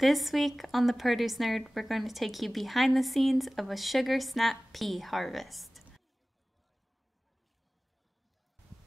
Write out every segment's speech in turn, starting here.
This week on The Produce Nerd, we're going to take you behind the scenes of a sugar snap pea harvest.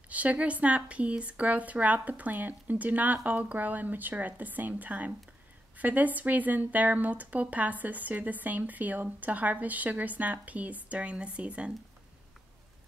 Sugar snap peas grow throughout the plant and do not all grow and mature at the same time. For this reason, there are multiple passes through the same field to harvest sugar snap peas during the season.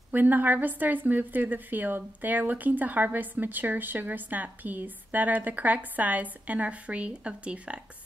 When the harvesters move through the field, they are looking to harvest mature sugar snap peas that are the correct size and are free of defects.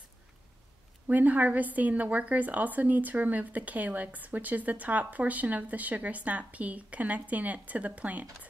When harvesting, the workers also need to remove the calyx, which is the top portion of the sugar snap pea, connecting it to the plant.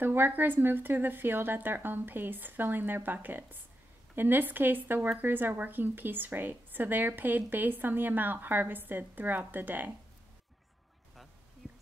The workers move through the field at their own pace, filling their buckets. In this case, the workers are working piece rate, so they are paid based on the amount harvested throughout the day.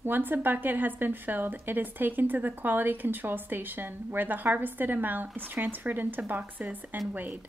Once a bucket has been filled, it is taken to the quality control station, where the harvested amount is transferred into boxes and weighed.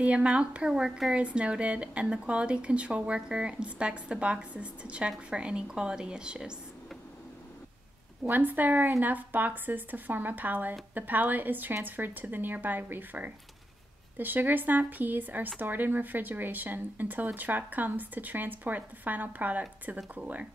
The amount per worker is noted and the quality control worker inspects the boxes to check for any quality issues. Once there are enough boxes to form a pallet, the pallet is transferred to the nearby reefer. The sugar snap peas are stored in refrigeration until a truck comes to transport the final product to the cooler.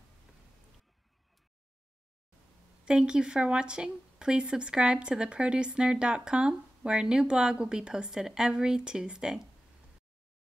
Thank you for watching. Please subscribe to theproducenerd.com where a new blog will be posted every Tuesday.